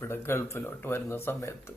ഇവിടെ ഗൾഫിലോട്ട് വരുന്ന സമയത്ത്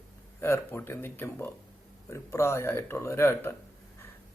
എയർപോർട്ടിൽ നിൽക്കുമ്പോൾ ഒരു പ്രായമായിട്ടുള്ള ഒരേട്ടൻ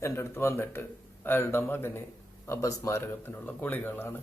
എന്റെ അടുത്ത് വന്നിട്ട് അയാളുടെ മകന് അപസ്മാരകത്തിനുള്ള ഗുളികകളാണ്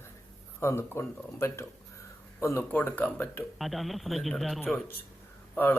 ഒന്ന് കൊണ്ടുപോകാൻ പറ്റുമോ ഒന്ന് കൊടുക്കാൻ പറ്റുമോ ചോദിച്ചു. ആൾ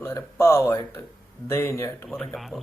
വളരെ പാവമായിട്ട് ദയനീയമായിട്ട് പറഞ്ഞപ്പോൾ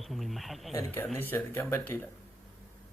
എനിക്ക് അത് നിഷേധിക്കാൻ പറ്റിയില്ല.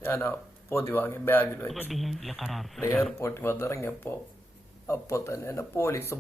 ഞാൻ ആ പൊതി വാങ്ങി ബാഗിൽ വെച്ച് എയർപോർട്ടിൽ വന്നിറങ്ങിയപ്പോ അപ്പോ തന്നെ എന്നെ പോലീസ്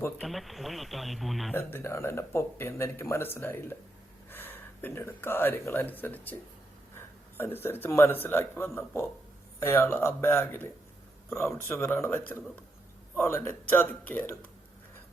എന്തിനാണ് എന്നെ പൊക്കിയെന്ന് എനിക്ക് മനസ്സിലായില്ല. പിന്നീട് കാര്യങ്ങൾ അനുസരിച്ച് അനുസരിച്ച് മനസ്സിലാക്കി വന്നപ്പോൾ അയാൾ ആ ബാഗിൽ ബ്രൗൺ ഷുഗറാണ് വെച്ചിരുന്നത്. വളരെ ചതിക്കായിരുന്നു.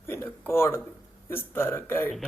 പിന്നെ കോടതി വിസ്താരമൊക്കെ ആയിട്ട്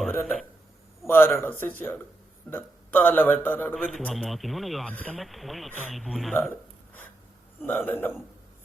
അവരെന്നെ മരണ ശിക്ഷയാണ്. എന്റെ തലവെട്ടാനാണ് വിധിച്ചത്. എന്നാണ് എന്നാണ് എന്നെ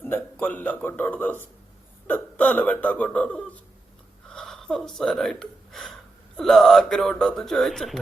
എന്നെ കൊല്ലാൻ കൊണ്ടോണ ദിവസം എന്നെ തല വെട്ടാൻ കൊണ്ടോണ ദിവസം. അവസാനായിട്ട് നല്ല ആഗ്രഹം ഉണ്ടോന്ന് ചോദിച്ചിട്ട്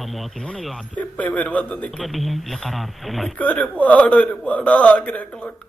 ഇപ്പൊ ഇവർ വന്ന് നിൽക്കും ഒരുപാട് ഒരുപാട് ആഗ്രഹങ്ങളുണ്ട്.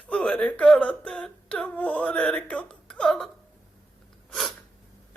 ഇതുവരെ കാണാത്ത ഏറ്റവും പോലെ എനിക്കൊന്ന് കാണാം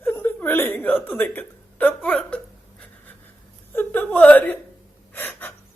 എന്റെ വിളിയും കാത്ത് നിൽക്കുന്ന. എന്റെ പെണ്ണ് എന്റെ ഭാര്യ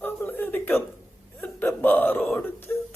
അവളെ എനിക്കൊന്ന് എന്റെ മാറോട് ചേർത്ത്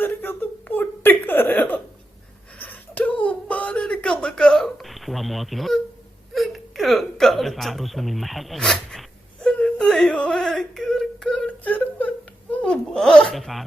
ومواطنون دفع دفع